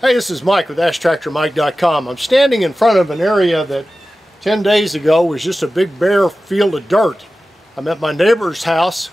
Hey, this is Mike with AskTractorMike.com. I'm standing in front of an area that 10 days ago was just a big bare field of dirt. I'm at my neighbor's house.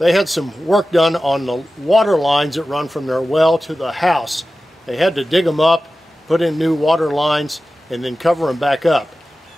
They had some work done on the water lines that run from their well to the house. They had to dig them up, put in new water lines, and then cover them back up.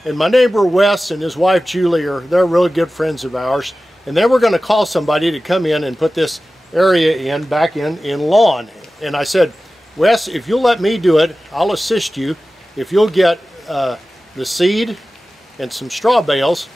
And my neighbor Wes and his wife Julie are they're really good friends of ours. And they were going to call somebody to come in and put this area in back in in lawn. And I said, Wes, if you'll let me do it, I'll assist you. If you'll get uh, the seed and some straw bales,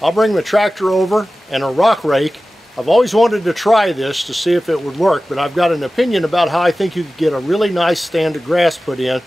I'll bring the tractor over and a rock rake. I've always wanted to try this to see if it would work, but I've got an opinion about how I think you could get a really nice stand of grass put in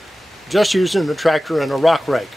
just using the tractor and a rock rake.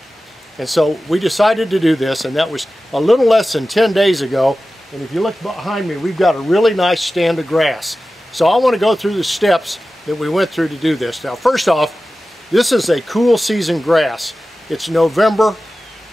And so we decided to do this, and that was a little less than 10 days ago. And if you look behind me, we've got a really nice stand of grass. So I want to go through the steps that we went through to do this. Now, first off, this is a cool season grass. It's November,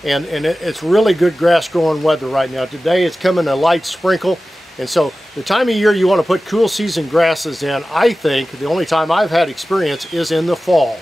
and, and it, it's really good grass growing weather right now. Today it's coming a light sprinkle, and so the time of year you want to put cool season grasses in, I think, the only time I've had experience is in the fall.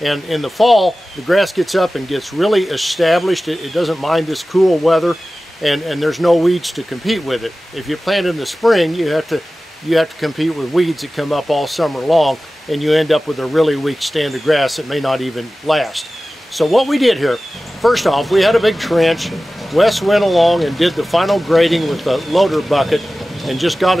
And in the fall, the grass gets up and gets really established. It, it doesn't mind this cool weather, and, and there's no weeds to compete with it. If you plant in the spring, you have to you have to compete with weeds that come up all summer long and you end up with a really weak stand of grass that may not even last. So what we did here, first off, we had a big trench. Wes went along and did the final grading with the loader bucket and just got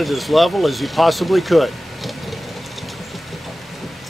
it as level as he possibly could.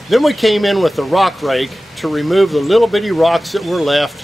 Then we came in with the rock rake to remove the little bitty rocks that were left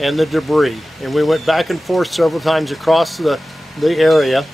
and the debris. And we went back and forth several times across the, the area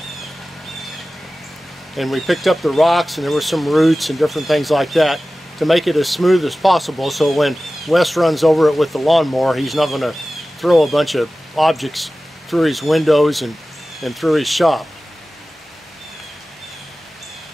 and we picked up the rocks and there were some roots and different things like that to make it as smooth as possible so when Wes runs over it with the lawnmower he's not going to throw a bunch of objects through his windows and, and through his shop.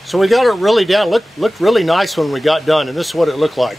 So we got it really down, looked, looked really nice when we got done and this is what it looked like.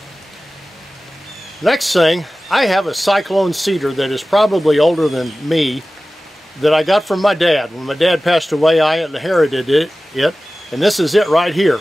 Next thing, I have a cyclone seeder that is probably older than me that I got from my dad. When my dad passed away, I inherited it, it and this is it right here.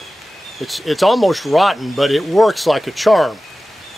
It's, it's almost rotten, but it works like a charm.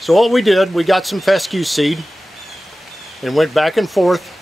So what we did, we got some fescue seed and went back and forth.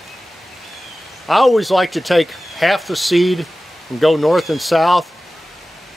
I always like to take half the seed and go north and south,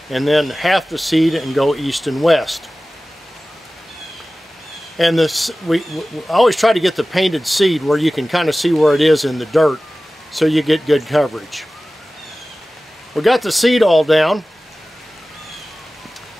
and then half the seed and go east and west. And this, we, we always try to get the painted seed where you can kind of see where it is in the dirt so you get good coverage. We got the seed all down.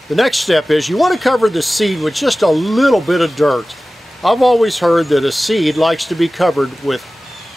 The next step is you want to cover the seed with just a little bit of dirt. I've always heard that a seed likes to be covered with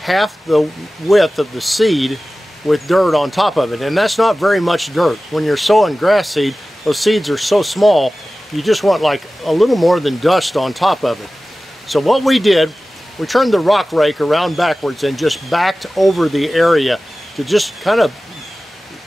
half the width of the seed with dirt on top of it and that's not very much dirt. When you're sowing grass seed those seeds are so small you just want like a little more than dust on top of it. So what we did we turned the rock rake around backwards and just backed over the area to just kind of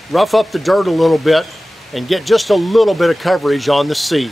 rough up the dirt a little bit and get just a little bit of coverage on the seed.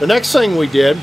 The next thing we did,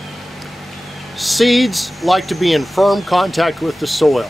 seeds like to be in firm contact with the soil.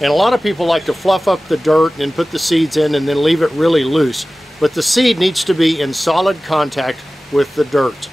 And a lot of people like to fluff up the dirt and put the seeds in and then leave it really loose. But the seed needs to be in solid contact with the dirt.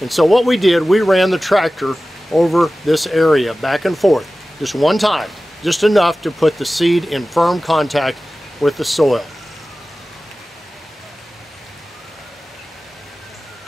And so what we did, we ran the tractor over this area back and forth just one time, just enough to put the seed in firm contact with the soil.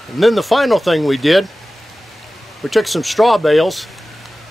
And then the final thing we did, we took some straw bales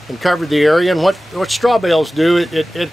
and covered the area. And what, what straw bales do, it, it, it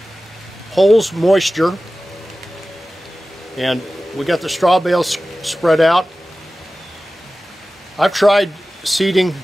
holds moisture. And we got the straw bales spread out. I've tried seeding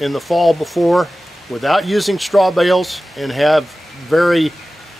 in the fall before without using straw bales and have very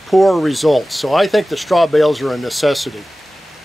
poor results. So I think the straw bales are a necessity.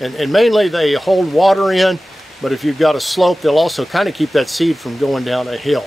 And, and mainly they hold water in, but if you've got a slope, they'll also kind of keep that seed from going down a hill.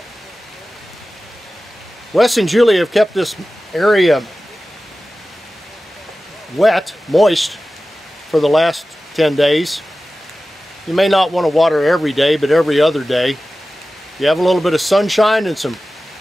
Wes and Julie have kept this area wet, moist, for the last 10 days. You may not want to water every day, but every other day. You have a little bit of sunshine and some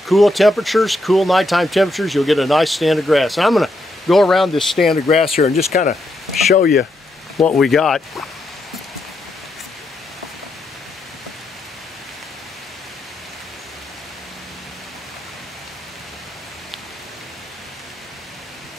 Cool temperatures, cool nighttime temperatures, you'll get a nice stand of grass. And I'm gonna go around this stand of grass here and just kind of show you what we got.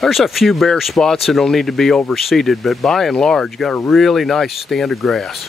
There's a few bare spots that'll need to be overseeded, but by and large, got a really nice stand of grass.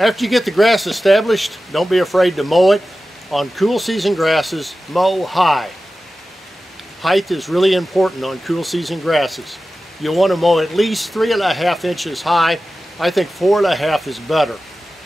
After you get the grass established, don't be afraid to mow it. On cool season grasses, mow high. Height is really important on cool season grasses. You'll want to mow at least three and a half inches high. I think four and a half is better.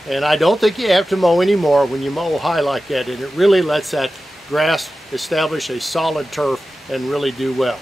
And I don't think you have to mow anymore when you mow high like that. And it really lets that grass establish a solid turf and really do well.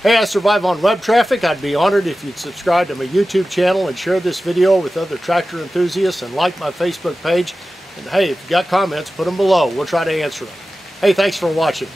Hey, I survive on web traffic. I'd be honored if you'd subscribe to my YouTube channel and share this video with other tractor enthusiasts and like my Facebook page. And hey, if you got comments, put them below. We'll try to answer them. Hey, thanks for watching.